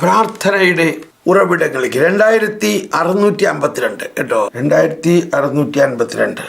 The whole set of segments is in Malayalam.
പ്രാർത്ഥനയുടെ ഉറവിടങ്ങളിലേക്ക്. രണ്ടായിരത്തി അറുന്നൂറ്റി അമ്പത്തിരണ്ട് കേട്ടോ. രണ്ടായിരത്തി അറുന്നൂറ്റി അൻപത്തിരണ്ട്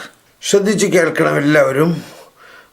ശ്രദ്ധിച്ച് കേൾക്കണം എല്ലാവരും.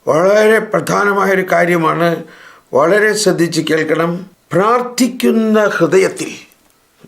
വളരെ പ്രധാനമായൊരു കാര്യമാണ്. വളരെ ശ്രദ്ധിച്ച് കേൾക്കണം. പ്രാർത്ഥിക്കുന്ന ഹൃദയത്തിൽ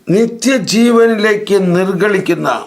നിത്യജീവനിലേക്ക് നിർഗളിക്കുന്ന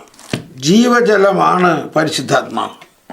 ജീവജലമാണ് പരിശുദ്ധാത്മാ.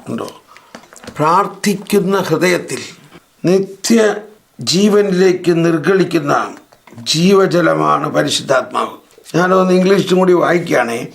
ഉണ്ടോ? പ്രാർത്ഥിക്കുന്ന ഹൃദയത്തിൽ നിത്യ ജീവനിലേക്ക് നിർഗളിക്കുന്ന ജീവജലമാണ് പരിശുദ്ധാത്മാവ്. ഞാനൊന്ന് ഇംഗ്ലീഷിലും കൂടി വായിക്കുകയാണേ.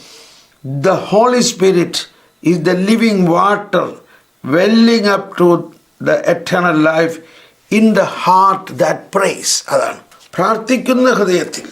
The holy spirit is the living water welling up to the eternal life in the heart that prays അതാണ്. പ്രാർത്ഥിക്കുന്ന ഹൃദയത്തിൽ.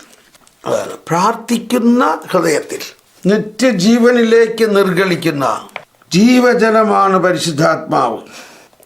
അതാണ്. പ്രാർത്ഥിക്കുന്ന ഹൃദയത്തിൽ. നിത്യജീവനിലേക്ക് നിർഗളിക്കുന്ന ജീവജലമാണ് പരിശുദ്ധാത്മാവ്.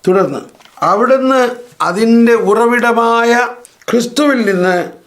തുടർന്ന് അവിടുന്ന് അതിന്റെ ഉറവിടമായ ക്രിസ്തുവിൽ നിന്ന്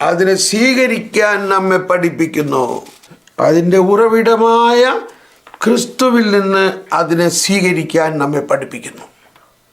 അതിനെ സ്വീകരിക്കാൻ നമ്മെ പഠിപ്പിക്കുന്നു. അതിന്റെ ഉറവിടമായ ക്രിസ്തുവിൽ നിന്ന് അതിനെ സ്വീകരിക്കാൻ നമ്മെ പഠിപ്പിക്കുന്നു.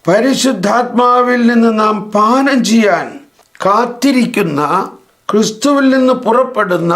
പരിശുദ്ധാത്മാവിൽ നിന്ന് നാം പാനം ചെയ്യാൻ കാത്തിരിക്കുന്ന ക്രിസ്തുവിൽ നിന്ന് പുറപ്പെടുന്ന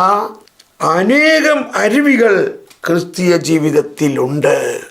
അനേകം അരുവികൾ ക്രിസ്തീയ ജീവിതത്തിലുണ്ട്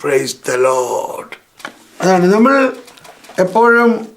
പ്രൈസ് ദ ലോഡ് അതാണ് നമ്മൾ എപ്പോഴും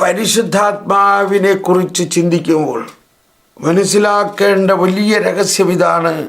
പരിശുദ്ധാത്മാവിനെ കുറിച്ച് ചിന്തിക്കുമ്പോൾ മനസ്സിലാക്കേണ്ട വലിയ രഹസ്യം ഇതാണ്.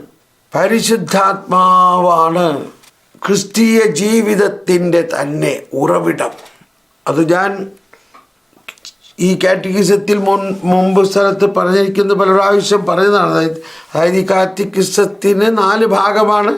പരിശുദ്ധാത്മാവാണ് ക്രിസ്തീയ ജീവിതത്തിന്റെ തന്നെ ഉറവിടം. അത് ഞാൻ ഈ കാറ്റഗിസത്തിൽ മുൻ മുമ്പ് സ്ഥലത്ത് പറഞ്ഞിരിക്കുന്ന പല പ്രാവശ്യം പറഞ്ഞതാണ്. അതായത് അതായത് ഈ കാറ്റഗിസത്തിന് നാല് ഭാഗമാണ്.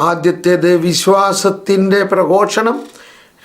ആദ്യത്തേത് വിശ്വാസത്തിന്റെ പ്രഘോഷണം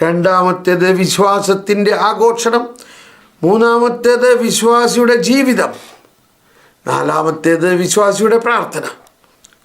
രണ്ടാമത്തേത് വിശ്വാസത്തിന്റെ ആഘോഷണം മൂന്നാമത്തേത് വിശ്വാസിയുടെ ജീവിതം. നാലാമത്തേത് വിശ്വാസിയുടെ പ്രാർത്ഥന.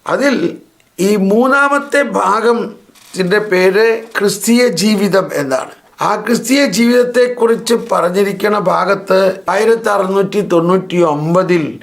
അതിൽ ഈ മൂന്നാമത്തെ ഭാഗത്തിന്റെ പേര് ക്രിസ്തീയ ജീവിതം എന്നാണ്. ആ ക്രിസ്തീയ ജീവിതത്തെക്കുറിച്ച് പറഞ്ഞിരിക്കുന്ന ഭാഗത്ത് ആയിരത്തി അറുന്നൂറ്റി തൊണ്ണൂറ്റി ഒമ്പതിൽ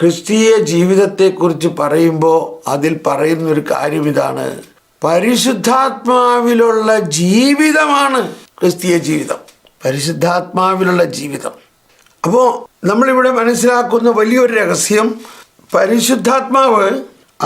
ക്രിസ്തീയ ജീവിതത്തെക്കുറിച്ച് പറയുമ്പോൾ അതിൽ പറയുന്നൊരു കാര്യം ഇതാണ് പരിശുദ്ധാത്മാവിലുള്ള ജീവിതമാണ് ക്രിസ്തീയ ജീവിതം. പരിശുദ്ധാത്മാവിലുള്ള ജീവിതം. അപ്പോൾ നമ്മളിവിടെ മനസ്സിലാക്കുന്ന വലിയൊരു രഹസ്യം പരിശുദ്ധാത്മാവ്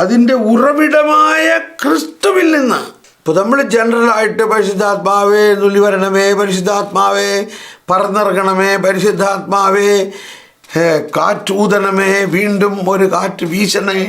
അതിന്റെ ഉറവിടമായ ക്രിസ്തുവിൽ നിന്ന്. ഇപ്പോൾ നമ്മൾ ജനറലായിട്ട് പരിശുദ്ധാത്മാവേ നുള്ളി വരണമേ പരിശുദ്ധാത്മാവേ പറന്നിറങ്ങണമേ പരിശുദ്ധാത്മാവേ കാറ്റൂതണമേ വീണ്ടും ഒരു കാറ്റ് വീശണേ.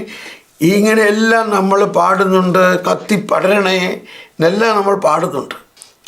ഇങ്ങനെയെല്ലാം നമ്മൾ പാടുന്നുണ്ട് കത്തി പടരണേ എന്നെല്ലാം നമ്മൾ പാടുന്നുണ്ട്.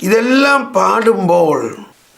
ഇതെല്ലാം പാടുമ്പോൾ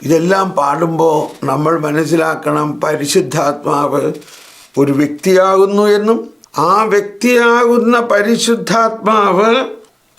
ഇതെല്ലാം പാടുമ്പോൾ നമ്മൾ മനസ്സിലാക്കണം പരിശുദ്ധാത്മാവ് ഒരു വ്യക്തിയാകുന്നു എന്നും ആ വ്യക്തിയാകുന്ന പരിശുദ്ധാത്മാവ്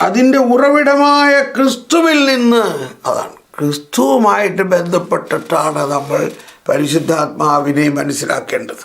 അതിന്റെ ഉറവിടമായ ക്രിസ്തുവിൽ നിന്ന് അതാണ്. ക്രിസ്തുവുമായിട്ട് ബന്ധപ്പെട്ടിട്ടാണ് നമ്മൾ പരിശുദ്ധാത്മാവിനെ മനസ്സിലാക്കേണ്ടത്.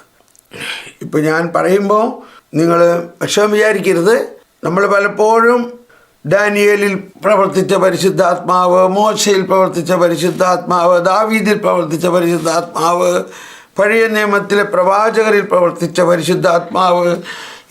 ഇപ്പം ഞാൻ പറയുമ്പോൾ നിങ്ങൾ വിഷമം വിചാരിക്കരുത്. നമ്മൾ പലപ്പോഴും ഡാനിയേലിൽ പ്രവർത്തിച്ച പരിശുദ്ധാത്മാവ് മോശയിൽ പ്രവർത്തിച്ച പരിശുദ്ധാത്മാവ് ദാവീദിൽ പ്രവർത്തിച്ച പരിശുദ്ധാത്മാവ് പഴയ നിയമത്തിലെ പ്രവാചകരിൽ പ്രവർത്തിച്ച പരിശുദ്ധാത്മാവ്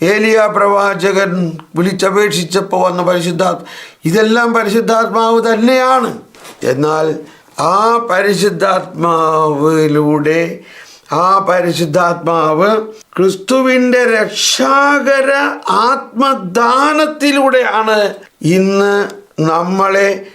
ഏലിയ പ്രവാചകൻ വിളിച്ചപേക്ഷിച്ചപ്പോൾ വന്ന പരിശുദ്ധാത്മ ഇതെല്ലാം പരിശുദ്ധാത്മാവ് തന്നെയാണ്. എന്നാൽ ആ പരിശുദ്ധാത്മാവിലൂടെ ആ പരിശുദ്ധാത്മാവ് ക്രിസ്തുവിന്റെ രക്ഷാകര ആത്മദാനത്തിലൂടെയാണ് ഇന്ന് നമ്മളെ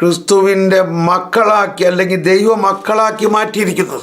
ക്രിസ്തുവിന്റെ മക്കളാക്കി അല്ലെങ്കിൽ ദൈവ മക്കളാക്കി മാറ്റിയിരിക്കുന്നത്.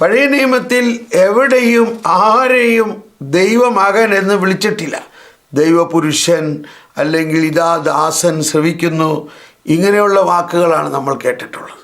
പഴയ നിയമത്തിൽ എവിടെയും ആരെയും ദൈവമകൻ എന്ന് വിളിച്ചിട്ടില്ല. ദൈവപുരുഷൻ അല്ലെങ്കിൽ ഇതാ ദാസൻ ശ്രവിക്കുന്നു. ഇങ്ങനെയുള്ള വാക്കുകളാണ് നമ്മൾ കേട്ടിട്ടുള്ളത്.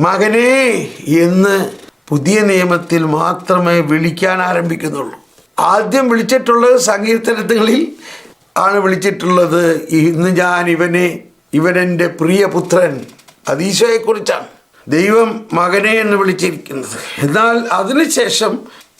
മകനേ എന്ന് പുതിയ നിയമത്തിൽ മാത്രമേ വിളിക്കാൻ ആരംഭിക്കുന്നുള്ളൂ. ആദ്യം വിളിച്ചിട്ടുള്ളത് സങ്കീർത്തനങ്ങളിൽ ആണ് വിളിച്ചിട്ടുള്ളത്. ഇന്ന് ഞാൻ ഇവനെ ഇവനെന്റെ പ്രിയപുത്രൻ അത് ദൈവം മകനെ എന്ന് വിളിച്ചിരിക്കുന്നത്. എന്നാൽ അതിനുശേഷം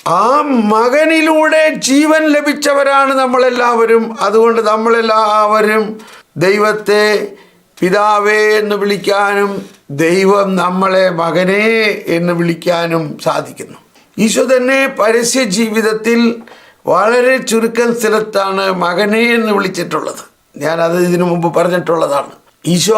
ആ മകനിലൂടെ ജീവൻ ലഭിച്ചവരാണ് നമ്മളെല്ലാവരും. അതുകൊണ്ട് നമ്മളെല്ലാവരും ദൈവത്തെ പിതാവേ എന്ന് വിളിക്കാനും ദൈവം നമ്മളെ മകനെ എന്ന് വിളിക്കാനും സാധിക്കുന്നു. ഈശോ തന്നെ പരസ്യ ജീവിതത്തിൽ വളരെ ചുരുക്കം സ്ഥലത്താണ് മകനെ എന്ന് വിളിച്ചിട്ടുള്ളത്. ഞാനത് ഇതിനു മുമ്പ് പറഞ്ഞിട്ടുള്ളതാണ്. ഈശോ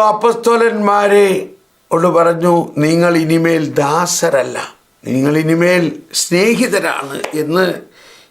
അപ്പസ്തോലന്മാരെ കൊണ്ട് പറഞ്ഞു നിങ്ങൾ ഇനിമേൽ ദാസരല്ല. നിങ്ങൾ ഇനിമേൽ സ്നേഹിതരാണ് എന്ന്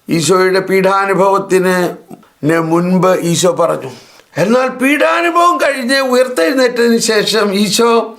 ഈശോയുടെ പീഠാനുഭവത്തിന് മുൻപ് ഈശോ പറഞ്ഞു. എന്നാൽ പീഠാനുഭവം കഴിഞ്ഞ് ഉയർത്തെഴുന്നേറ്റതിന് ശേഷം ഈശോ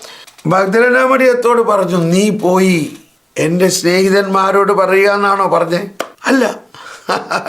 ഭദ്രനാമടിയത്തോട് പറഞ്ഞു നീ പോയി എന്റെ സ്നേഹിതന്മാരോട് പറയുക എന്നാണോ പറഞ്ഞേ? അല്ല.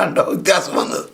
കണ്ടോ വ്യത്യാസം വന്നത്.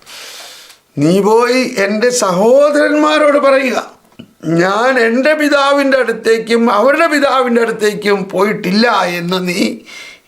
നീ പോയി എന്റെ സഹോദരന്മാരോട് പറയുക. ഞാൻ എന്റെ പിതാവിന്റെ അടുത്തേക്കും അവരുടെ പിതാവിന്റെ അടുത്തേക്കും പോയിട്ടില്ല എന്ന് നീ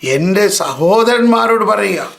എന്റെ സഹോദരന്മാരോട് പറയുക.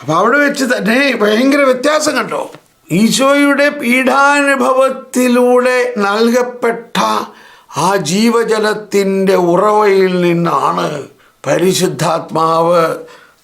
അപ്പം അവിടെ വെച്ച് തന്നെ ഭയങ്കര വ്യത്യാസം കണ്ടോ. ഈശോയുടെ പീഠാനുഭവത്തിലൂടെ നൽകപ്പെട്ട ആ ജീവജലത്തിന്റെ ഉറവയിൽ നിന്നാണ് പരിശുദ്ധാത്മാവ്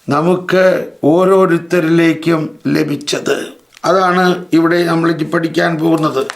നമുക്ക് ഓരോരുത്തരിലേക്കും ലഭിച്ചത്. അതാണ് ഇവിടെ നമ്മൾ പഠിക്കാൻ പോകുന്നത്.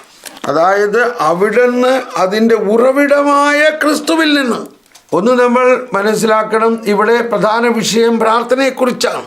അതായത് അവിടുന്ന് അതിന്റെ ഉറവിടമായ ക്രിസ്തുവിൽ നിന്ന്. ഒന്ന് നമ്മൾ മനസ്സിലാക്കണം ഇവിടെ പ്രധാന വിഷയം പ്രാർത്ഥനയെക്കുറിച്ചാണ്.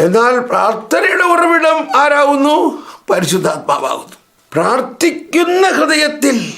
എന്നാൽ പ്രാർത്ഥനയുടെ ഉറവിടം ആരാകുന്നു പരിശുദ്ധാത്മാവാകുന്നു. പ്രാർത്ഥിക്കുന്ന ഹൃദയത്തിൽ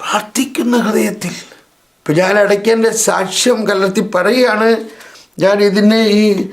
പ്രാർത്ഥിക്കുന്ന ഹൃദയത്തിൽ. ഇപ്പം ഞാൻ ഇടയ്ക്ക് സാക്ഷ്യം കലർത്തി പറയുകയാണ്. ഞാൻ ഇതിനെ ഈ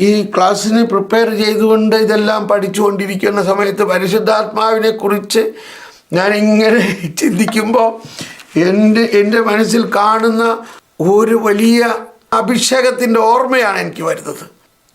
ഈ ക്ലാസ്സിന് പ്രിപ്പയർ ചെയ്തുകൊണ്ട് ഇതെല്ലാം പഠിച്ചുകൊണ്ടിരിക്കുന്ന സമയത്ത് പരിശുദ്ധാത്മാവിനെ കുറിച്ച് ഞാൻ ഇങ്ങനെ ചിന്തിക്കുമ്പോൾ എന്റെ എന്റെ മനസ്സിൽ കാണുന്ന ഒരു വലിയ അഭിഷേകത്തിന്റെ ഓർമ്മയാണ് എനിക്ക് വരുന്നത്.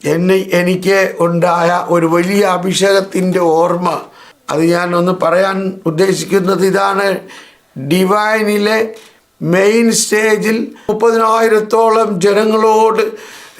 എന്നെ എനിക്ക് ഉണ്ടായ ഒരു വലിയ അഭിഷേകത്തിന്റെ ഓർമ്മ. അത് ഞാൻ ഒന്ന് പറയാൻ ഉദ്ദേശിക്കുന്നത് ഇതാണ്. ഡിവൈനിലെ മെയിൻ സ്റ്റേജിൽ മുപ്പതിനായിരത്തോളം ജനങ്ങളോട്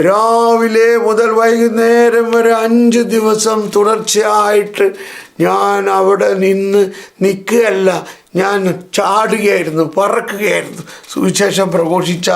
രാവിലെ മുതൽ വൈകുന്നേരം വരെ അഞ്ച് ദിവസം തുടർച്ചയായിട്ട് ഞാൻ അവിടെ നിന്ന് നിൽക്കുകയല്ല. ഞാൻ ചാടുകയായിരുന്നു പറക്കുകയായിരുന്നു. സുവിശേഷം പ്രഘോഷിച്ച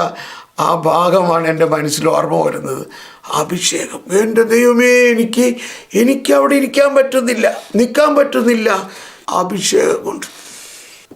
ആ ഭാഗമാണ് എന്റെ മനസ്സിൽ ഓർമ്മ വരുന്നത്. അഭിഷേകം. എന്റെ ദൈവമേ എനിക്ക് എനിക്ക് അവിടെ ഇരിക്കാൻ പറ്റുന്നില്ല നിൽക്കാൻ പറ്റുന്നില്ല. അഭിഷേകം കൊണ്ട്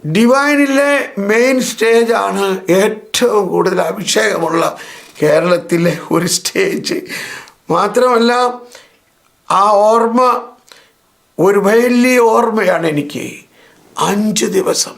ഡിവൈനിലെ മെയിൻ സ്റ്റേജാണ് ഏറ്റവും കൂടുതൽ അഭിഷേകമുള്ള കേരളത്തിലെ ഒരു സ്റ്റേജ്. മാത്രമല്ല ആ ഓർമ്മ ഒരു വലിയ ഓർമ്മയാണ് എനിക്ക്. അഞ്ച് ദിവസം.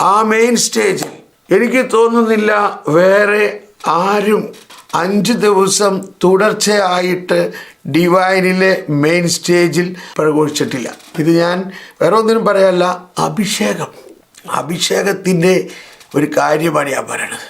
ആ മെയിൻ സ്റ്റേജിൽ എനിക്ക് തോന്നുന്നില്ല വേറെ ആരും അഞ്ച് ദിവസം തുടർച്ചയായിട്ട് ഡിവൈനിലെ മെയിൻ സ്റ്റേജിൽ പ്രഘോഷിച്ചിട്ടില്ല ഇത് ഞാൻ വേറെ ഒന്നിനും പറയല്ല അഭിഷേകം. അഭിഷേകത്തിന്റെ ഒരു കാര്യമാണ് ഞാൻ പറയണത്.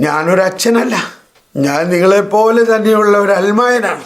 ഞാനൊരു അച്ഛനല്ല ഞാൻ നിങ്ങളെപ്പോലെ തന്നെയുള്ള ഒരു അൽമായനാണ്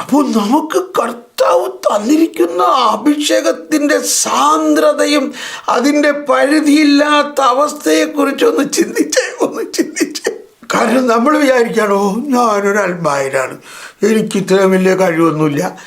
അപ്പോൾ നമുക്ക് കർത്താവ് തന്നിരിക്കുന്ന അഭിഷേകത്തിന്റെ സാന്ദ്രതയും അതിന്റെ പരിധിയില്ലാത്ത അവസ്ഥയെക്കുറിച്ചൊന്ന് ചിന്തിച്ചേ ഒന്ന് ചിന്തിച്ചേ. കാരണം നമ്മൾ വിചാരിക്കാണോ ഞാനൊരു അൽമായനാണ് എനിക്ക് ഇത്ര വലിയ കഴിവൊന്നുമില്ല.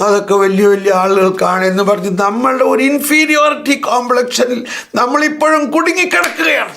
അതൊക്കെ വലിയ വലിയ ആളുകൾക്കാണ് എന്ന് പറഞ്ഞ് നമ്മളുടെ ഒരു ഇൻഫീരിയോറിറ്റി കോംപ്ലക്ഷനിൽ നമ്മളിപ്പോഴും കുടുങ്ങിക്കിടക്കുകയാണ്.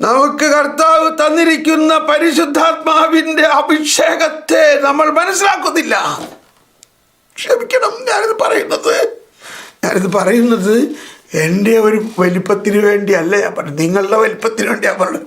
നമുക്ക് കർത്താവ് തന്നിരിക്കുന്ന പരിശുദ്ധാത്മാവിന്റെ അഭിഷേകത്തെ നമ്മൾ മനസ്സിലാക്കുന്നില്ല. ക്ഷമിക്കണം ഞാനിത് പറയുന്നത്. ഞാനിത് പറയുന്നത് എന്റെ ഒരു വലിപ്പത്തിന് വേണ്ടിയല്ല ഞാൻ പറഞ്ഞത്. നിങ്ങളുടെ വലിപ്പത്തിന് വേണ്ടിയാണ് പറഞ്ഞത്.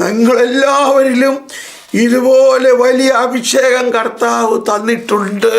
നിങ്ങളെല്ലാവരിലും ഇതുപോലെ വലിയ അഭിഷേകം കർത്താവ് തന്നിട്ടുണ്ട്.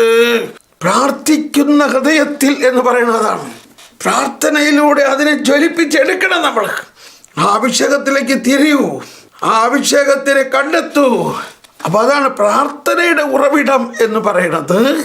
പ്രാർത്ഥിക്കുന്ന ഹൃദയത്തിൽ എന്ന് പറയുന്നതാണ് പ്രാർത്ഥനയിലൂടെ അതിനെ ജ്വലിപ്പിച്ചെടുക്കണം നമ്മൾ. ആ അഭിഷേകത്തിലേക്ക് തിരിയൂ. ആ അഭിഷേകത്തിനെ കണ്ടെത്തൂ. അപ്പം അതാണ് പ്രാർത്ഥനയുടെ ഉറവിടം എന്ന് പറയുന്നത്.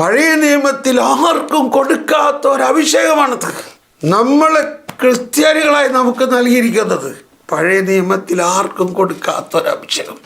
പഴയ നിയമത്തിൽ ആർക്കും കൊടുക്കാത്ത ഒരു അഭിഷേകമാണത്. നമ്മൾ ക്രിസ്ത്യാനികളായി നമുക്ക് നൽകിയിരിക്കുന്നത്. പഴയ നിയമത്തിൽ ആർക്കും കൊടുക്കാത്ത ഒരു അഭിഷേകം.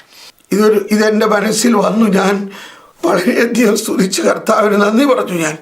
ഇതൊരു ഇതെന്റെ മനസ്സിൽ വന്നു ഞാൻ വളരെയധികം സ്തുതിച്ച് കർത്താവിന് നന്ദി പറഞ്ഞു ഞാൻ.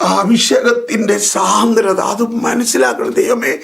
ആ അഭിഷേകത്തിന്റെ സാന്ദ്രത അത് മനസ്സിലാക്കണം. ദൈവമേ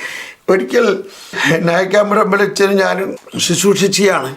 ഒരിക്കൽ നായക്കാമ്പരം വിളിച്ചത് ഞാനും ശുശ്രൂഷിച്ചാണ്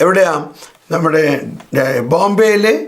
എവിടെയാ? നമ്മുടെ ബോംബെയിലെ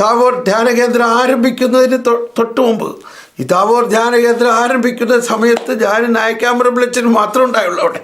താവോർ ധ്യാന കേന്ദ്രം ആരംഭിക്കുന്നതിന് തൊട്ട് മുമ്പ്. ഈ താവോർ ധ്യാന കേന്ദ്രം ആരംഭിക്കുന്ന സമയത്ത് ഞാൻ നായക്കാമ്പരം വിളിച്ചനും മാത്രമേ ഉണ്ടായുള്ളൂ അവിടെ.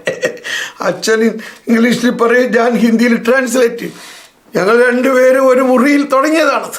അച്ഛൻ ഇംഗ്ലീഷിൽ പറയും ഞാൻ ഹിന്ദിയിൽ ട്രാൻസ്ലേറ്റ് ചെയ്യും ഞങ്ങൾ രണ്ടുപേരും ഒരു മുറിയിൽ തുടങ്ങിയതാണത്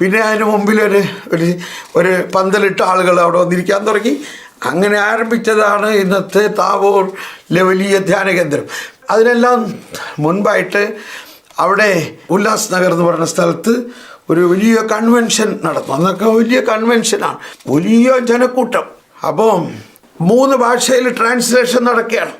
പിന്നെ അതിന് മുമ്പിൽ ഒരു ഒരു ഒരു പന്തലിട്ട ആളുകൾ അവിടെ വന്നിരിക്കാൻ തുടങ്ങി. അങ്ങനെ ആരംഭിച്ചതാണ് ഇന്നത്തെ താവൂർ വലിയ ധ്യാന കേന്ദ്രം അതിനെല്ലാം മുൻപായിട്ട് അവിടെ ഉല്ലാസ് നഗർ എന്ന് പറയുന്ന സ്ഥലത്ത് ഒരു വലിയ കൺവെൻഷൻ നടന്നു. അന്നൊക്കെ വലിയ കൺവെൻഷനാണ് വലിയ ജനക്കൂട്ടം. അപ്പം മൂന്ന് ഭാഷയിൽ ട്രാൻസ്ലേഷൻ നടക്കുകയാണ്.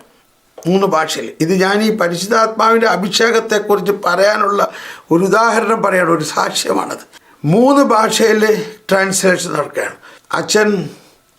മൂന്ന് ഭാഷയിൽ. ഇത് ഞാൻ ഈ പരിശുദ്ധാത്മാവിന്റെ അഭിഷേകത്തെക്കുറിച്ച് പറയാനുള്ള ഒരു ഉദാഹരണം പറയാണ് ഒരു സാക്ഷ്യമാണത്. മൂന്ന് ഭാഷയിൽ ട്രാൻസ്ലേഷൻ നടക്കുകയാണ്. അച്ഛൻ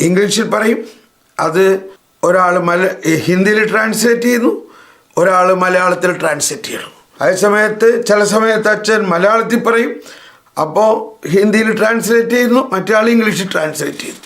ഇംഗ്ലീഷിൽ പറയും. അത് ഒരാൾ മല ഹിന്ദിയിൽ ട്രാൻസ്ലേറ്റ് ചെയ്യുന്നു. ഒരാൾ മലയാളത്തിൽ ട്രാൻസ്ലേറ്റ് ചെയ്യുന്നു. അതേ സമയത്ത് ചില സമയത്ത് അച്ഛൻ മലയാളത്തിൽ പറയും. അപ്പോൾ ഹിന്ദിയിൽ ട്രാൻസ്ലേറ്റ് ചെയ്യുന്നു. മറ്റേ ആൾ ഇംഗ്ലീഷിൽ ട്രാൻസ്ലേറ്റ് ചെയ്യുന്നു.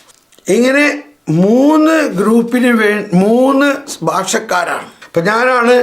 ഇങ്ങനെ മൂന്ന് ഗ്രൂപ്പിന് വേ മൂന്ന് ഭാഷക്കാരാണ്. അപ്പം ഞാനാണ്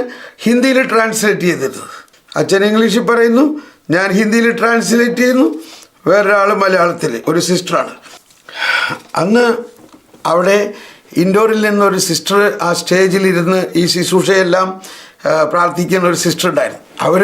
ഹിന്ദിയിൽ ട്രാൻസ്ലേറ്റ് ചെയ്തിരുന്നത് അച്ഛൻ ഇംഗ്ലീഷിൽ പറയുന്നു ഞാൻ ഹിന്ദിയിൽ ട്രാൻസ്ലേറ്റ് ചെയ്യുന്നു. വേറൊരാൾ മലയാളത്തിൽ ഒരു സിസ്റ്ററാണ് അന്ന് അവിടെ ഇൻഡോറിൽ നിന്നൊരു സിസ്റ്റർ ആ സ്റ്റേജിലിരുന്ന് ഈ ശുശ്രൂഷയെല്ലാം പ്രാർത്ഥിക്കുന്ന ഒരു സിസ്റ്റർ ഉണ്ടായിരുന്നു. അവർ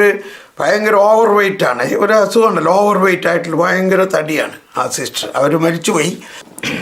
ഭയങ്കര ഓവർ വെയിറ്റ് ആണ്. ഒരു അസുഖമുണ്ടല്ലോ ഓവർ വെയിറ്റ് ആയിട്ടുള്ള ഭയങ്കര തടിയാണ് ആ സിസ്റ്റർ അവർ മരിച്ചുപോയി.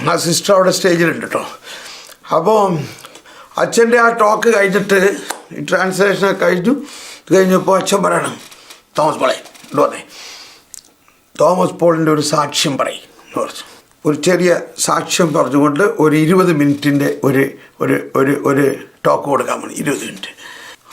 ആ സിസ്റ്റർ അവിടെ സ്റ്റേജിലുണ്ട് കേട്ടോ അപ്പോൾ അച്ഛന്റെ ആ ടോക്ക് കഴിഞ്ഞിട്ട് ട്രാൻസ്ലേഷനൊക്കെ കഴിഞ്ഞു. കഴിഞ്ഞപ്പോൾ അച്ഛൻ പറയണം തോമസ് പോളെ എന്ന് പറഞ്ഞേ തോമസ് പോളിന്റെ ഒരു സാക്ഷ്യം പറയും എന്ന് പറഞ്ഞു. ഒരു ചെറിയ സാക്ഷ്യം പറഞ്ഞുകൊണ്ട് ഒരു ഇരുപത് മിനിറ്റിന്റെ ഒരു ഒരു ഒരു ഒരു ടോക്ക് കൊടുക്കാൻ പറഞ്ഞു. ഇരുപത് മിനിറ്റ്.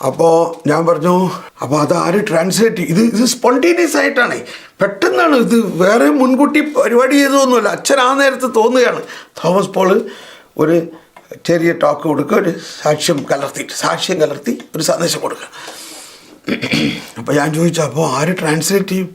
അപ്പോൾ ഞാൻ പറഞ്ഞു അപ്പോൾ അത് ആര് ട്രാൻസ്ലേറ്റ് ഇത് ഇത് സ്പോണ്ടേനിയസ് ആയിട്ടാണ്. പെട്ടെന്നാണ് ഇത് വേറെ മുൻകൂട്ടി പരിപാടി ചെയ്തൊന്നുമല്ല അച്ഛൻ ആ നേരത്ത് തോന്നുകയാണ്. തോമസ് പോൾ ഒരു ചെറിയ ടോക്ക് കൊടുക്കുക ഒരു സാക്ഷ്യം കലർത്തിയിട്ട് സാക്ഷ്യം കലർത്തി ഒരു സന്ദേശം കൊടുക്കുക. അപ്പോൾ ഞാൻ ചോദിച്ചു അപ്പോൾ ആര് ട്രാൻസ്ലേറ്റ് ചെയ്യും?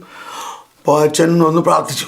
അപ്പോൾ അച്ഛൻ ഒന്ന് പ്രാർത്ഥിച്ചു.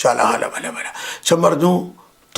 ശലഹല മല മല അച്ഛൻ പറഞ്ഞു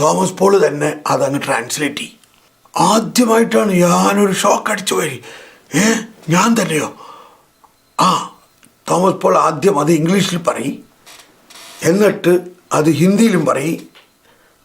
തോമസ് പോൾ തന്നെ അതങ്ങ് ട്രാൻസ്ലേറ്റ് ചെയ്യും. ആദ്യമായിട്ടാണ് ഞാനൊരു ഷോക്ക് അടിച്ചു പോയി ഏ ഞാൻ തന്നെയോ? ആ തോമസ് പോൾ ആദ്യം അത് ഇംഗ്ലീഷിൽ പറയും. എന്നിട്ട് അത് ഹിന്ദിയിലും പറയും.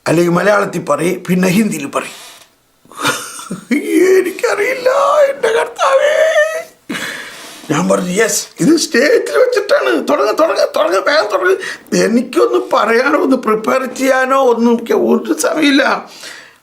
അല്ലെങ്കിൽ മലയാളത്തിൽ പറയും പിന്നെ ഹിന്ദിയിൽ പറയും. എനിക്കറിയില്ല എന്റെ കർത്താവേ. ഞാൻ പറഞ്ഞു യെസ് ഇത് സ്റ്റേജിൽ വെച്ചിട്ടാണ്. തുടങ്ങ തുടങ്ങ തുടങ്ങ വേഗം തുടങ്ങ. എനിക്കൊന്ന് പറയാനോ ഒന്ന് പ്രിപ്പയർ ചെയ്യാനോ ഒന്നും ഒരു സമയമില്ല.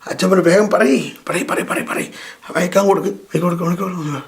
അച്ഛൻ പറഞ്ഞു വേഗം പറയ്. പറയ് പറയ് പറയ് പറയ്. വയ്ക്കാൻ കൊടുക്ക്. വയ്ക്കാൻ കൊടുക്ക് കൊടുക്ക്. കൊടുക്ക്.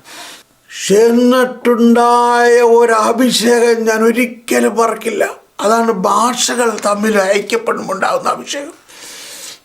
ചെന്നിട്ടുണ്ടായ ഒരു അഭിഷേകം ഞാൻ ഒരിക്കലും മറക്കില്ല. അതാണ് ഭാഷകൾ തമ്മിൽ ഐക്യപ്പെടുമ്പോൾ ഉണ്ടാകുന്ന അഭിഷേകം.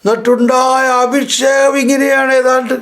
എന്നിട്ടുണ്ടായ അഭിഷേകം ഇങ്ങനെയാണ് ഏതാണ്ട്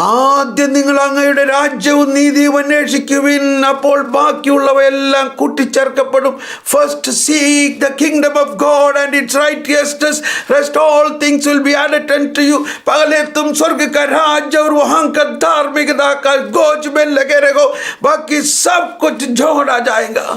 ആദ്യം നിങ്ങൾ അങ്ങയുടെ രാജ്യവും നീതിയും അന്വേഷിക്കുവിൻ അപ്പോൾ ബാക്കിയുള്ളവയെല്ലാം കൂട്ടിച്ചേർക്കപ്പെടും first seek the kingdom of god and its righteousness rest all things will be added to you पहले तुम स्वर्ग का राज्य और वहाँ का धार्मिकता का गोज में लगे रहो बाकी सब कुछ जोड़ा जाएगा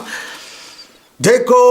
देखो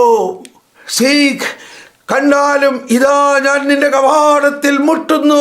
സീഖ് കണ്ടാലും ഇതാ ഞാൻ നിന്റെ കവാടത്തിൽ മുട്ടുന്നു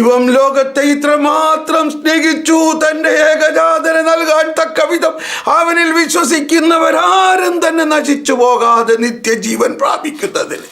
ദൈവം ലോകത്തെ ഇത്രമാത്രം സ്നേഹിച്ചു തന്റെ ഏകജാതനെ നൽകാൻ തക്ക വിധം അവനിൽ വിശ്വസിക്കുന്നവരാരും തന്നെ നശിച്ചു പോകാതെ നിത്യജീവൻ പ്രാപിക്കുന്നതിന്.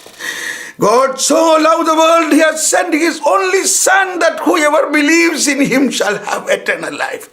God so loved the world, He has sent His only Son, that whoever believes in Him shall have eternal life.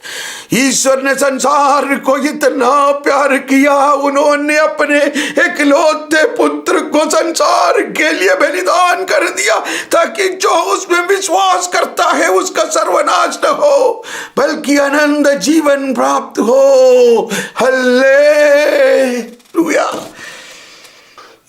ईश्वर ने संसार को इतना प्यार किया उन्होंने अपने एकलौते पुत्र को संसार के लिए बलिदान कर दिया ताकि जो उसमें विश्वास करता है उसका सर्वनाश न हो बल्कि आनंद जीवन प्राप्त हो हल्ले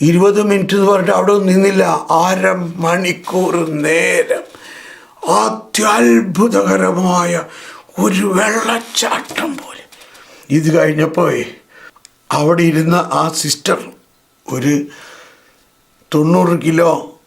ഇരുപത് മിനിറ്റ് എന്ന് പറഞ്ഞിട്ട് അവിടെ നിന്നില്ല. അര മണിക്കൂർ നേരം. അത്യത്ഭുതകരമായ ഒരു വെള്ളച്ചാട്ടം പോലെ. ഇത് കഴിഞ്ഞപ്പോൾ അവിടെ ഇരുന്ന ആ സിസ്റ്റർ ഒരു തൊണ്ണൂറ് കിലോ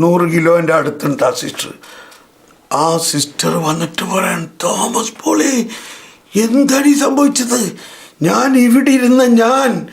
നൂറ് കിലോന്റെ അടുത്തുണ്ട് ആ സിസ്റ്റർ. ആ സിസ്റ്റർ വന്നിട്ട് പറയാൻ തോമസ് പോളി എന്താണ് ഈ സംഭവിച്ചത്? ഞാൻ ഇവിടെ ഇരുന്ന ഞാൻ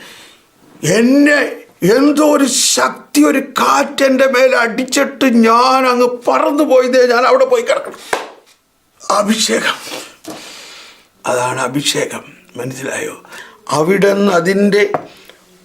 എന്നെ എന്തോ ഒരു ശക്തി ഒരു കാറ്റ് എന്റെ മേലെ അടിച്ചിട്ട് ഞാൻ അങ്ങ് പറന്നു പോയതേ ഞാൻ അവിടെ പോയി കിടക്കണം അഭിഷേകം. അതാണ് അഭിഷേകം. മനസ്സിലായോ? അവിടെ നിന്ന് അതിന്റെ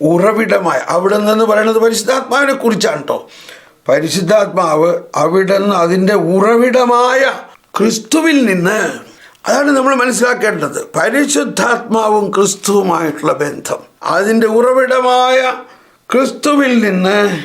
ഉറവിടമായ അവിടെ നിന്ന് പറയുന്നത് പരിശുദ്ധാത്മാവിനെ കുറിച്ചാണ് കേട്ടോ പരിശുദ്ധാത്മാവ് അവിടെ നിന്ന് അതിന്റെ ഉറവിടമായ ക്രിസ്തുവിൽ നിന്ന് അതാണ് നമ്മൾ മനസ്സിലാക്കേണ്ടത്. പരിശുദ്ധാത്മാവും ക്രിസ്തുവുമായിട്ടുള്ള ബന്ധം. അതിന്റെ ഉറവിടമായ ക്രിസ്തുവിൽ നിന്ന്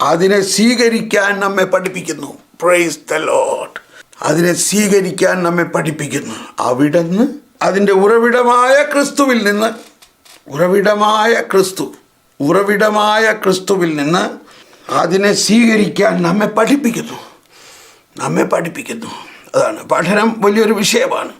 അതിനെ സ്വീകരിക്കാൻ നമ്മെ പഠിപ്പിക്കുന്നു. പ്രൈസ് ദ ലോഡ് അതിനെ സ്വീകരിക്കാൻ നമ്മെ പഠിപ്പിക്കുന്നു. അവിടുന്ന് അതിന്റെ ഉറവിടമായ ക്രിസ്തുവിൽ നിന്ന് ഉറവിടമായ ക്രിസ്തു ഉറവിടമായ ക്രിസ്തുവിൽ നിന്ന് അതിനെ സ്വീകരിക്കാൻ നമ്മെ പഠിപ്പിക്കുന്നു. നമ്മെ പഠിപ്പിക്കുന്നു. അതാണ് പഠനം വലിയൊരു വിഷയമാണ്.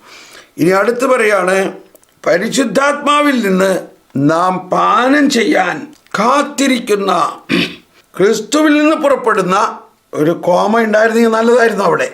ഇനി അടുത്ത് പറയാണ് പരിശുദ്ധാത്മാവിൽ നിന്ന് നാം പാനം ചെയ്യാൻ കാത്തിരിക്കുന്ന ക്രിസ്തുവിൽ നിന്ന് പുറപ്പെടുന്ന ഒരു കോമ ഉണ്ടായിരുന്നെങ്കിൽ നല്ലതായിരുന്നു അവിടെ.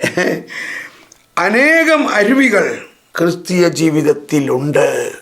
അനേകം അരുവികൾ ക്രിസ്തീയ ജീവിതത്തിലുണ്ട്.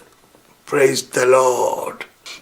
പ്രൈസ്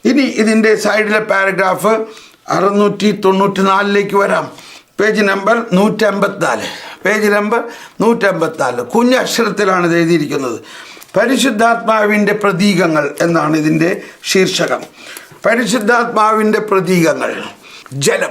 ഇനി ഇതിന്റെ സൈഡിലെ പാരഗ്രാഫ് അറുന്നൂറ്റി തൊണ്ണൂറ്റി നാലിലേക്ക് വരാം. പേജ് നമ്പർ നൂറ്റമ്പത്തിനാല്. പേജ് നമ്പർ നൂറ്റമ്പത്തിനാല്. കുഞ്ഞക്ഷരത്തിലാണ് ഇത് എഴുതിയിരിക്കുന്നത്. പരിശുദ്ധാത്മാവിന്റെ പ്രതീകങ്ങൾ എന്നാണ് ഇതിന്റെ ശീർഷകം. പരിശുദ്ധാത്മാവിന്റെ പ്രതീകങ്ങൾ ജലം.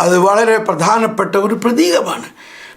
അത് വളരെ പ്രധാനപ്പെട്ട ഒരു പ്രതീകമാണ്.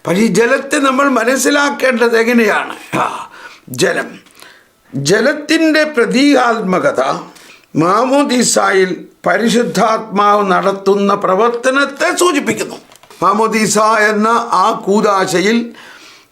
പക്ഷേ ഈ ജലത്തെ നമ്മൾ മനസ്സിലാക്കേണ്ടത് എങ്ങനെയാണ്? ജലം. ജലത്തിന്റെ പ്രതീകാത്മകത മാമോദീസായിൽ പരിശുദ്ധാത്മാവ് നടത്തുന്ന പ്രവർത്തനത്തെ സൂചിപ്പിക്കുന്നു. മാമോദീസ എന്ന ആ കൂതാശയിൽ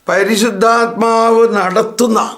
പരിശുദ്ധാത്മാവ് നടത്തുന്ന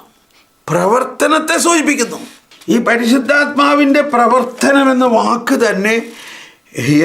പ്രവർത്തനത്തെ സൂചിപ്പിക്കുന്നു. ഈ പരിശുദ്ധാത്മാവിന്റെ പ്രവർത്തനം എന്ന വാക്ക് തന്നെ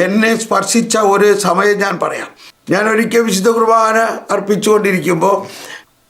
എന്നെ സ്പർശിച്ച ഒരു സമയം ഞാൻ പറയാം. ഞാൻ ഒരിക്കൽ വിശുദ്ധ കുർബാന അർപ്പിച്ചുകൊണ്ടിരിക്കുമ്പോൾ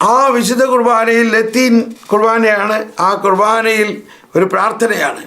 ആ വിശുദ്ധ കുർബാനയിൽ ലത്തീൻ കുർബാനയാണ് ആ കുർബാനയിൽ ഒരു പ്രാർത്ഥനയാണ്.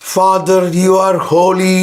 Father you are holy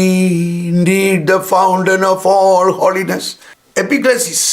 indeed the fountain of all holiness എപ്പിക്ലസിസ്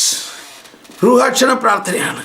റുഹാക്ഷണ പ്രാർത്ഥനയാണ്.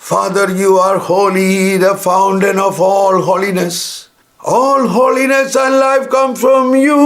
Father you are holy the fountain of all holiness all holiness and life come from you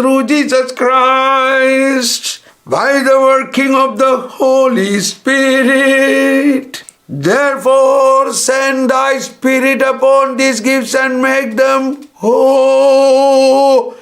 through Jesus Christ by the working of the Holy Spirit. Therefore, send thy Spirit upon these gifts and make them holy.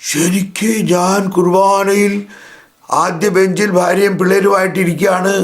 ശരിക്ക് ഞാൻ കുർബാനയിൽ ആദ്യ ബെഞ്ചിൽ ഭാര്യയും പിള്ളേരുമായിട്ടിരിക്കുകയാണ്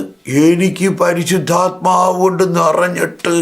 എനിക്ക് പരിശുദ്ധാത്മാവ് കൊണ്ട് നിറഞ്ഞിട്ട്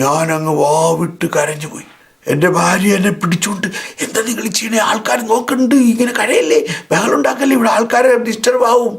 ഞാൻ അങ്ങ് വാവിട്ട് കരഞ്ഞു പോയി. എന്റെ ഭാര്യ എന്നെ പിടിച്ചുകൊണ്ട് എന്താ നിങ്ങൾ ചെയ്യണേ ആൾക്കാർ നോക്കുന്നുണ്ട് ഇങ്ങനെ കരയല്ലേ? ബഹളുണ്ടാക്കല്ലേ ഇവിടെ ആൾക്കാരെ ഡിസ്റ്റർബ് ആവും.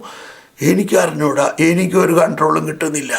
എനിക്ക് അറിഞ്ഞൂടാ എനിക്കൊരു കൺട്രോളും കിട്ടുന്നില്ല.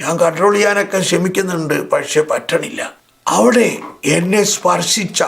ഞാൻ കൺട്രോൾ ചെയ്യാനൊക്കെ ശ്രമിക്കുന്നുണ്ട് പക്ഷെ പറ്റണില്ല. അവിടെ എന്നെ സ്പർശിച്ച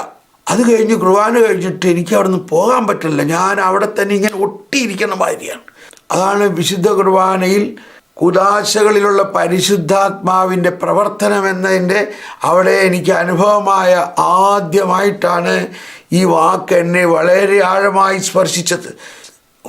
അത് കഴിഞ്ഞ് കുർബാന കഴിഞ്ഞിട്ട് എനിക്ക് അവിടെ നിന്ന് പോകാൻ പറ്റില്ല. ഞാൻ അവിടെ തന്നെ ഇങ്ങനെ ഒട്ടിയിരിക്കുന്ന ഭാര്യയാണ്. അതാണ് വിശുദ്ധ കുർബാനയിൽ കുദാശകളിലുള്ള പരിശുദ്ധാത്മാവിന്റെ പ്രവർത്തനം എന്നതിന്റെ അവിടെ എനിക്ക് അനുഭവമായ ആദ്യമായിട്ടാണ് ഈ വാക്ക് എന്നെ വളരെ ആഴമായി സ്പർശിച്ചത്.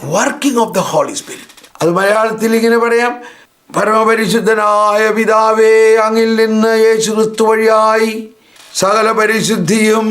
Working of the holy spirit അത് മലയാളത്തിൽ ഇങ്ങനെ പറയാം. പരമപരിശുദ്ധനായ പിതാവേ അങ്ങിൽ നിന്ന് യേശു ക്രിസ്തു വഴിയായി സകല പരിശുദ്ധിയും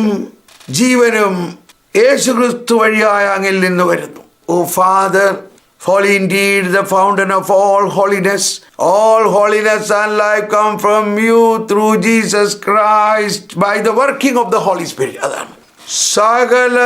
ജീവനും യേശു ക്രിസ്തു വഴിയായ അങ്ങിൽ നിന്ന് വരുന്നു. O father Holy indeed, the fountain of all holiness. All holiness and life come from you through Jesus Christ by the working of the Holy Spirit. അതാണ് സകല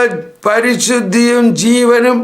പരിശുദ്ധിയും ജീവനും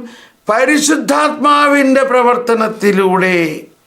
പരിശുദ്ധാത്മാവിന്റെ പ്രവർത്തനത്തിലൂടെ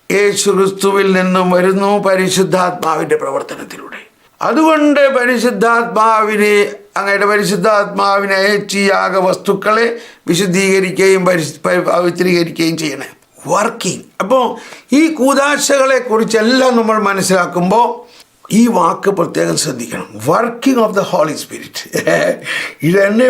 യേശുക്രിസ്തുവിൽ നിന്നും വരുന്നു പരിശുദ്ധാത്മാവിന്റെ പ്രവർത്തനത്തിലൂടെ അതുകൊണ്ട് പരിശുദ്ധാത്മാവിനെ അങ്ങയുടെ പരിശുദ്ധാത്മാവിനെ അയച്ച് ഈ യാഗ വസ്തുക്കളെ വിശുദ്ധീകരിക്കുകയും പരിശു പരി- പവിത്രീകരിക്കുകയും ചെയ്യണേ. വർക്കിംഗ് അപ്പോൾ ഈ കൂതാശകളെ കുറിച്ചെല്ലാം നമ്മൾ മനസ്സിലാക്കുമ്പോൾ ഈ വാക്ക് പ്രത്യേകം ശ്രദ്ധിക്കണം. Working of the holy spirit ഇതെന്നെ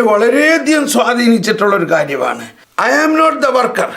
വളരെയധികം സ്വാധീനിച്ചിട്ടുള്ള ഒരു കാര്യമാണ്. I am not the worker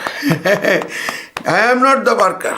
I am not the worker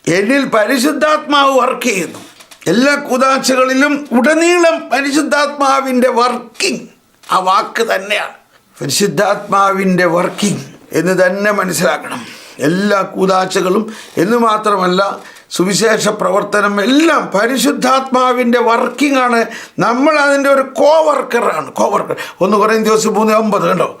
എന്നിൽ പരിശുദ്ധാത്മാവ് വർക്ക് ചെയ്യുന്നു. എല്ലാ കൂതാശകളിലും ഉടനീളം പരിശുദ്ധാത്മാവിന്റെ വർക്കിംഗ് ആ വാക്ക് തന്നെയാണ്. പരിശുദ്ധാത്മാവിന്റെ വർക്കിംഗ് എന്ന് തന്നെ മനസ്സിലാക്കണം. എല്ലാ കൂതാശകളും എന്ന് മാത്രമല്ല സുവിശേഷ പ്രവർത്തനം എല്ലാം പരിശുദ്ധാത്മാവിന്റെ വർക്കിംഗ് ആണ് നമ്മൾ അതിന്റെ ഒരു കോ വർക്കറാണ് കോ വർക്കർ ഒന്ന് കുറേ ദിവസം മൂന്ന് ഒമ്പത് കണ്ടോ?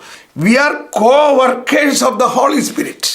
We are coworkers of the holy spirit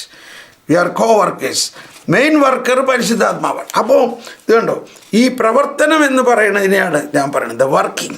we are coworkers main worker പരിശുദ്ധാത്മാവാണ്. അപ്പോൾ ഇത് കണ്ടോ? ഈ പ്രവർത്തനം എന്ന് പറയുന്നതിനെയാണ് ഞാൻ പറയുന്നത്. വർക്കിംഗ്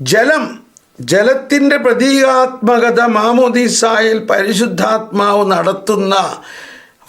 ജലം. ജലത്തിന്റെ പ്രതീകാത്മകത മാമോദീസായിൽ പരിശുദ്ധാത്മാവ് നടത്തുന്ന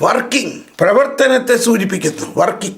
വർക്കിംഗ് പ്രവർത്തനത്തെ സൂചിപ്പിക്കുന്നു. വർക്കിംഗ്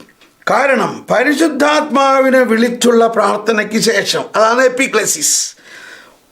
കാരണം പരിശുദ്ധാത്മാവിനെ വിളിച്ചുള്ള പ്രാർത്ഥനയ്ക്ക് ശേഷം അതാണ് എപ്പിക്ലസിസ്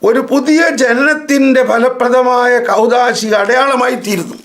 ഒരു പുതിയ ജനനത്തിന്റെ ഫലപ്രദമായ കൗതാശിക അടയാളമായി തീരുന്നു.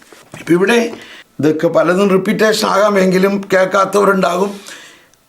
ഇപ്പം ഇവിടെ ഇതൊക്കെ പലതും റിപ്പീറ്റേഷൻ ആകാമെങ്കിലും കേൾക്കാത്തവരുണ്ടാകും.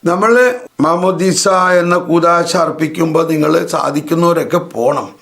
നമ്മൾ മാമോദീസ എന്ന കൂതാശ അർപ്പിക്കുമ്പോൾ നിങ്ങൾ സാധിക്കുന്നവരൊക്കെ പോകണം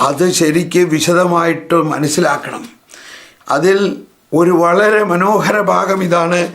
അത് ശരിക്ക് വിശദമായിട്ട് മനസ്സിലാക്കണം. അതിൽ ഒരു വളരെ മനോഹര ഭാഗം ഇതാണ്.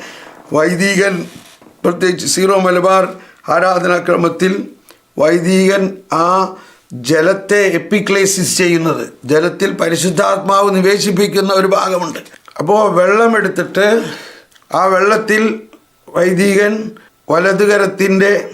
വൈദികൻ പ്രത്യേകിച്ച് സീറോ മലബാർ ആരാധനാക്രമത്തിൽ വൈദികൻ ആ ജലത്തെ എപ്പിക്ലേസിസ് ചെയ്യുന്നത്. ജലത്തിൽ പരിശുദ്ധാത്മാവ് നിവേശിപ്പിക്കുന്ന ഒരു ഭാഗമുണ്ട്. അപ്പോൾ വെള്ളമെടുത്തിട്ട് ആ വെള്ളത്തിൽ വൈദികൻ വലതുകരത്തിന്റെ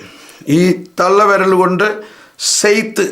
ഈ തള്ളവിരൽ കൊണ്ട് സെയ്ത്ത്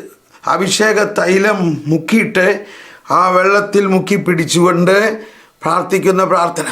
അഭിഷേക തൈലം മുക്കിയിട്ട് ആ വെള്ളത്തിൽ മുക്കി പിടിച്ചുകൊണ്ട് പ്രാർത്ഥിക്കുന്ന പ്രാർത്ഥന.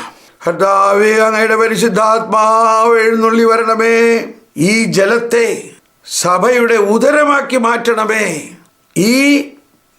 കർത്താവേ അങ്ങയുടെ പരിശുദ്ധാത്മാവ് എഴുന്നള്ളി വരണമേ. ഈ ജലത്തെ സഭയുടെ ഉദരമാക്കി മാറ്റണമേ. ഈ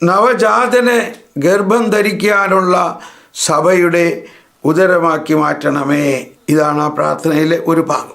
നവജാതനെ ഗർഭം ധരിക്കാനുള്ള സഭയുടെ ഉദരമാക്കി മാറ്റണമേ. ഇതാണ് ആ പ്രാർത്ഥനയിലെ ഒരു ഭാഗം.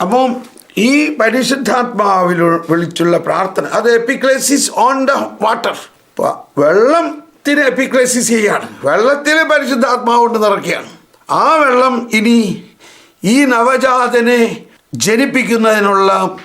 അപ്പം ഈ പരിശുദ്ധാത്മാവിൽ വിളിച്ചുള്ള പ്രാർത്ഥന അത് എപ്പിക്ലേസിസ് ഓൺ ദ വാട്ടർ. വെള്ളത്തിന് എപ്പിക്ലേസിസ് ചെയ്യാണ്. വെള്ളത്തിൽ പരിശുദ്ധാത്മാവ് കൊണ്ട് നിറയ്ക്കുകയാണ്. ആ വെള്ളം ഇനി ഈ നവജാതനെ ജനിപ്പിക്കുന്നതിനുള്ള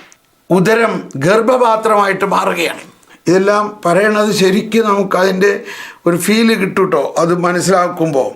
ഉദരം ഗർഭപാത്രമായിട്ട് മാറുകയാണ്. ഇതെല്ലാം പറയണത് ശരിക്കും നമുക്ക് അതിന്റെ ഒരു ഫീൽ കിട്ടുട്ടോ? അത് മനസ്സിലാക്കുമ്പോൾ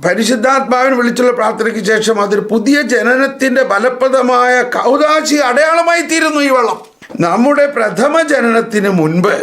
പരിശുദ്ധാത്മാവിന് വിളിച്ചുള്ള പ്രാർത്ഥനയ്ക്ക് ശേഷം അതൊരു പുതിയ ജനനത്തിന്റെ ഫലപ്രദമായ കൗതാശി അടയാളമായി തീരുന്നു ഈ വെള്ളം. നമ്മുടെ പ്രഥമ ജനനത്തിന് മുൻപ്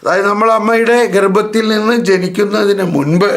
അതായത് നമ്മളമ്മയുടെ ഗർഭത്തിൽ നിന്ന് ജനിക്കുന്നതിന് മുൻപ്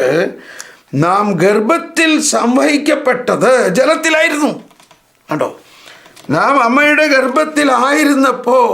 നാം ഗർഭത്തിൽ സംവഹിക്കപ്പെട്ടത് ജലത്തിലായിരുന്നു. കണ്ടോ? നാം അമ്മയുടെ ഗർഭത്തിലായിരുന്നപ്പോൾ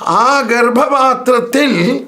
ആ ഗർഭപാത്രത്തിൽ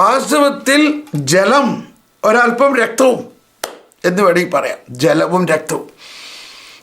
വാസ്തവത്തിൽ ജലം ഒരല്പം രക്തവും എന്ന് വേണമെങ്കിൽ പറയാം. ജലവും രക്തവും.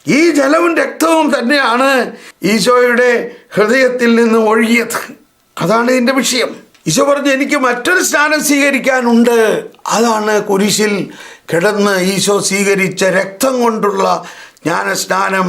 ഈ ജലവും രക്തവും തന്നെയാണ് ഈശോയുടെ ഹൃദയത്തിൽ നിന്ന് ഒഴുകിയത്. അതാണ് ഇതിന്റെ വിഷയം. ഈശോ പറഞ്ഞു എനിക്ക് മറ്റൊരു സ്നാനം സ്വീകരിക്കാനുണ്ട്. അതാണ് കുരിശിൽ കിടന്ന് ഈശോ സ്വീകരിച്ച രക്തം കൊണ്ടുള്ള ജ്ഞാനസ്നാനം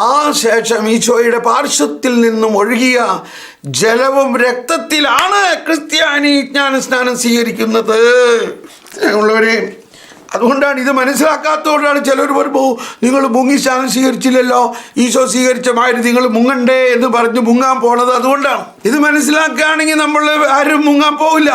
ആ ശേഷം ഈശോയുടെ പാർശ്വത്തിൽ നിന്നും ഒഴുകിയ ജലവും രക്തത്തിലാണ് ക്രിസ്ത്യാനി ജ്ഞാനസ്നാനം സ്വീകരിക്കുന്നത്. ഉള്ളവരെ അതുകൊണ്ടാണ് ഇത് മനസ്സിലാക്കാത്തതുകൊണ്ടാണ് ചിലർ പറയുമ്പോൾ നിങ്ങൾ മുങ്ങി സ്നാനം സ്വീകരിച്ചില്ലല്ലോ ഈശോ സ്വീകരിച്ച മാതിരി നിങ്ങൾ മുങ്ങണ്ടേ എന്ന് പറഞ്ഞ് മുങ്ങാൻ പോണത് അതുകൊണ്ടാണ്. ഇത് മനസ്സിലാക്കുകയാണെങ്കിൽ നമ്മൾ ആരും മുങ്ങാൻ പോവില്ല.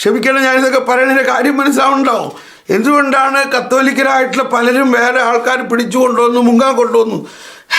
ക്ഷമിക്കണം ഞാനിതൊക്കെ പറയുന്നതിന്റെ കാര്യം മനസ്സിലാവുന്നുണ്ടോ? എന്തുകൊണ്ടാണ് കത്തോലിക്കരായിട്ടുള്ള പലരും വേറെ ആൾക്കാർ പിടിച്ചു കൊണ്ടുവന്നു മുങ്ങാൻ കൊണ്ടുവന്നു?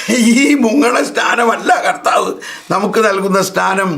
ഈ മുങ്ങണ സ്നാനമല്ല കർത്താവ് നമുക്ക് നൽകുന്ന സ്നാനം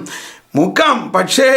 മുക്കാം പക്ഷേ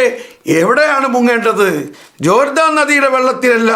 എവിടെയാണ് മുങ്ങേണ്ടത്? ജോർദാൻ നദിയുടെ വെള്ളത്തിലല്ല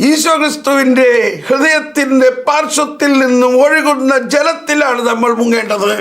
ഈശോ ക്രിസ്തുവിന്റെ ഹൃദയത്തിന്റെ പാർശ്വത്തിൽ നിന്നും ഒഴുകുന്ന ജലത്തിലാണ് നമ്മൾ മുങ്ങേണ്ടത്.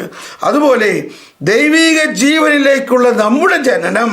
അതുപോലെ ദൈവീക ജീവനിലേക്കുള്ള നമ്മുടെ ജനനം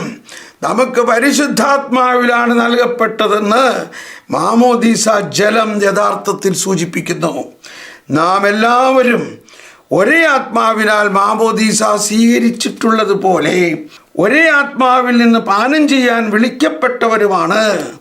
നമുക്ക് പരിശുദ്ധാത്മാവിലാണ് നൽകപ്പെട്ടതെന്ന് മാമോദീസ ജലം യഥാർത്ഥത്തിൽ സൂചിപ്പിക്കുന്നു. നാം എല്ലാവരും ഒരേ ആത്മാവിനാൽ മാമോദീസ സ്വീകരിച്ചിട്ടുള്ളതുപോലെ ഒരേ ആത്മാവിൽ നിന്ന് പാനം ചെയ്യാൻ വിളിക്കപ്പെട്ടവരുമാണ്.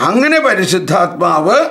അങ്ങനെ പരിശുദ്ധാത്മാവ്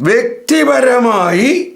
വ്യക്തിപരമായി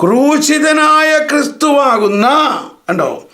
ക്രൂശിതനായ ക്രിസ്തുവാകുന്ന കണ്ടോ?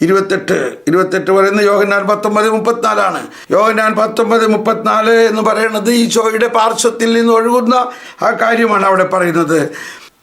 ഇരുപത്തെട്ട് ഇരുപത്തെട്ട് പറയുന്ന യോഹന്നാൻ പത്തൊമ്പത് മുപ്പത്തിനാലാണ്. യോഹന്നാൻ പത്തൊമ്പത് മുപ്പത്തിനാല് എന്ന് പറയുന്നത് ഈശോയുടെ പാർശ്വത്തിൽ നിന്ന് ഒഴുകുന്ന ആ കാര്യമാണ് അവിടെ പറയുന്നത്.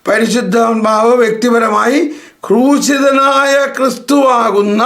പരിശുദ്ധാത്മാവ് വ്യക്തിപരമായി ക്രൂശിതനായ ക്രിസ്തുവാകുന്ന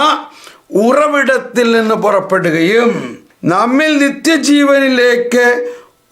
ഉറവിടത്തിൽ നിന്ന് പുറപ്പെടുകയും നമ്മിൽ നിത്യജീവനിലേക്ക്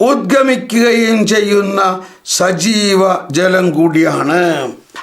ഉദ്ഗമിക്കുകയും ചെയ്യുന്ന സജീവ ജലം കൂടിയാണ്.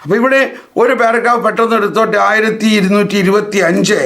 അപ്പോൾ ഇവിടെ ഒരു പാരഗ്രാഫ് പെട്ടെന്ന് എടുത്തോട്ടെ. ആയിരത്തി ഇരുന്നൂറ്റി ഇരുപത്തി അഞ്ച്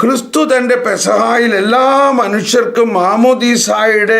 ക്രിസ്തു തന്റെ പെസഹായിൽ എല്ലാ മനുഷ്യർക്കും മാമോദീസായുടെ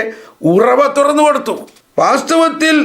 ഉറവ തുറന്നു കൊടുത്തു. വാസ്തവത്തിൽ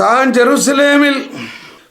താൻ ജെറുസലേമിൽ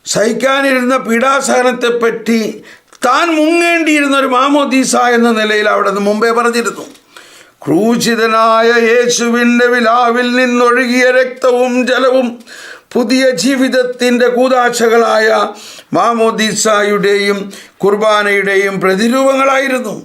സഹിക്കാനിരുന്ന പീഡാസഹനത്തെപ്പറ്റി താൻ മുങ്ങേണ്ടിയിരുന്ന ഒരു മാമോദീസ എന്ന നിലയിൽ അവിടെ നിന്ന് മുമ്പേ പറഞ്ഞിരുന്നു. ക്രൂശിതനായ യേശുവിന്റെ വിലാവിൽ നിന്നൊഴുകിയ രക്തവും ജലവും പുതിയ ജീവിതത്തിന്റെ കൂതാശകളായ മാമോദീസായുടെയും കുർബാനയുടെയും പ്രതിരൂപങ്ങളായിരുന്നു.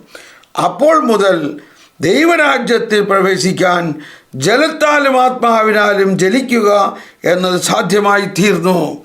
അപ്പോൾ മുതൽ ദൈവരാജ്യത്തിൽ പ്രവേശിക്കാൻ ജലത്താലും ആത്മാവിനാലും ജലിക്കുക എന്നത് സാധ്യമായി തീർന്നു.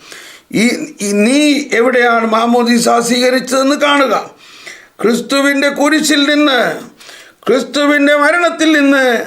ഈ നീ എവിടെയാണ് മാമോദീസ സ്വീകരിച്ചതെന്ന് കാണുക. ക്രിസ്തുവിന്റെ കുരിശിൽ നിന്ന് ക്രിസ്തുവിന്റെ മരണത്തിൽ നിന്ന്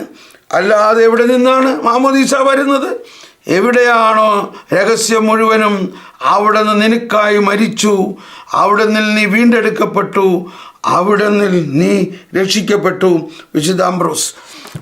അല്ലാതെ എവിടെ നിന്നാണ് മാമോദീസ വരുന്നത്? എവിടെയാണോ രഹസ്യം മുഴുവനും അവിടെ നിന്ന് നിനക്കായി മരിച്ചു. അവിടെ നിന്ന് നീ വീണ്ടെടുക്കപ്പെട്ടു. അവിടെ നിന്ന് നീ രക്ഷിക്കപ്പെട്ടു. വിശുദ്ധാംബ്രോസ്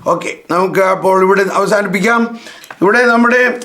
ഓക്കെ നമുക്ക് അപ്പോൾ ഇവിടെ അവസാനിപ്പിക്കാം. ഇവിടെ നമ്മുടെ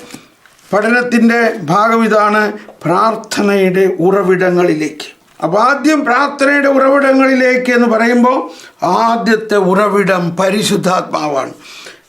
പഠനത്തിന്റെ ഭാഗം ഇതാണ് പ്രാർത്ഥനയുടെ ഉറവിടങ്ങളിലേക്ക്. അപ്പോൾ ആദ്യം പ്രാർത്ഥനയുടെ ഉറവിടങ്ങളിലേക്ക് എന്ന് പറയുമ്പോൾ ആദ്യത്തെ ഉറവിടം പരിശുദ്ധാത്മാവാണ്.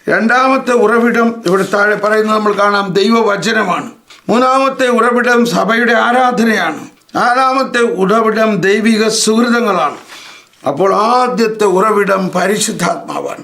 രണ്ടാമത്തെ ഉറവിടം ഇവിടെ താഴെ പറയുന്നത് നമ്മൾ കാണാം ദൈവവചനമാണ്. മൂന്നാമത്തെ ഉറവിടം സഭയുടെ ആരാധനയാണ്. നാലാമത്തെ ഉറവിടം ദൈവിക സുഹൃതങ്ങളാണ്. അപ്പോൾ ആദ്യത്തെ ഉറവിടം പരിശുദ്ധാത്മാവാണ്.